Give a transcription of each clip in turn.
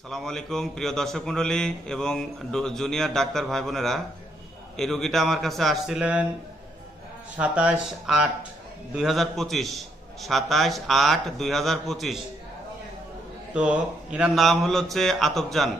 সালাম আলাইকুম, প্রিয় দর্শক মণ্ডলী এবং জুনিয়র ডাক্তার ভাই বোনেরা এই রোগীটা আমার কাছে আসছিলেন সাতাশ আট দুই হাজার পঁচিশ সাতাশ আট দুই হাজার পঁচিশ। তো ইনার নাম হলো হচ্ছে আতফজান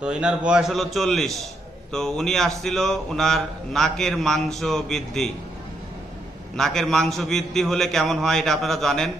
তো ইনার বয়স হলো চল্লিশ। তো উনি আসছিল উনার নাকের মাংস বৃদ্ধি। নাকের মাংস বৃদ্ধি হলে কেমন হয় এটা আপনারা জানেন।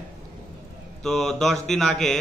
তো দশ দিন আগে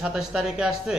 সাতাশ তারিখে আসছে,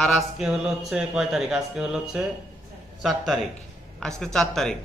আর আজকে হলো হচ্ছে কয় তারিখ? আজকে হলো হচ্ছে চার তারিখ। আজকে চার তারিখ।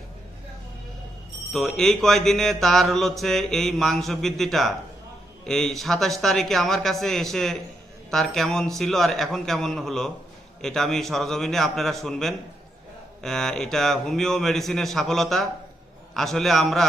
তো এই কয়দিনে তার হলো হচ্ছে এই মাংস বৃদ্ধিটা, এই সাতাশ তারিখে আমার কাছে এসে তার কেমন ছিল আর এখন কেমন হলো, এটা আমি সরজমিনে আপনারা শুনবেন। এটা হোমিও মেডিসিনের সফলতা। আসলে আমরা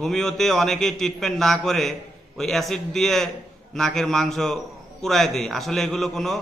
হোমিওতে অনেকেই ট্রিটমেন্ট না করে ওই অ্যাসিড দিয়ে নাকের মাংস পুরায় দেয়। আসলে এগুলো কোনো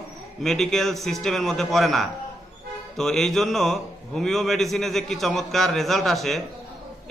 মেডিকেল সিস্টেমের মধ্যে পড়ে না। তো এই জন্য হোমিও মেডিসিনে যে কি চমৎকার রেজাল্ট আসে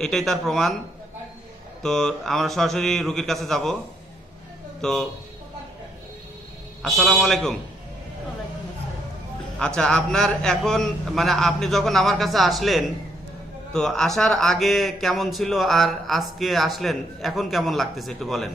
এটাই তার প্রমাণ। তো আমরা সরাসরি রুগীর কাছে যাব। তো আসসালামু আলাইকুম। আচ্ছা আপনার এখন মানে আপনি যখন আমার কাছে আসলেন তো আসার আগে কেমন ছিল আর আজকে আসলেন? এখন কেমন লাগতেছে একটু বলেন।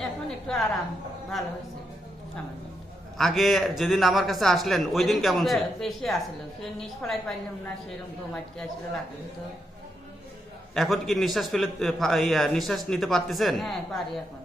এখন একটু আরাম ভালো হয়েছে। আগে যেদিন আমার কাছে আসলেন ওই দিন কেমন ছিল? বেশি আসলো সে নিচ ফলাই পাইলাম না সেরকম দম আটকে আসলে লাগল তো এখন কি নিঃশ্বাস ফেলে ফা- ইয়া, নিঃশ্বাস নিতে পারতেছেন? হ্যাঁ পারি এখন।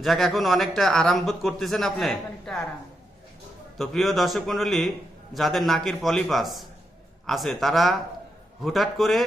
যাক এখন অনেকটা আরাম বোধ করতেছেন আপনি? এখন একটু আরাম। তো প্রিয় দর্শক মণ্ডলী যাদের নাকের পলিপাস আছে তারা হুটহাট করে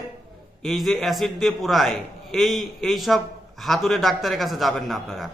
এই যে অ্যাসিড দিয়ে পোড়ায়, এই এই সব হাতুড়ে ডাক্তারের কাছে যাবেন না আপনারা।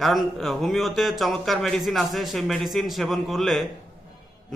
কারণ হোমিওতে চমৎকার মেডিসিন আছে, সেই মেডিসিন সেবন করলে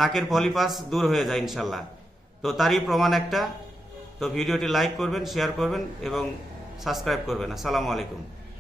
নাকের পলিপাস দূর হয়ে যায় ইনশাল্লাহ। তো তারই প্রমাণ একটা। তো ভিডিওটি লাইক করবেন শেয়ার করবেন এবং সাবস্ক্রাইব করবেন। আসসালামু আলাইকুম।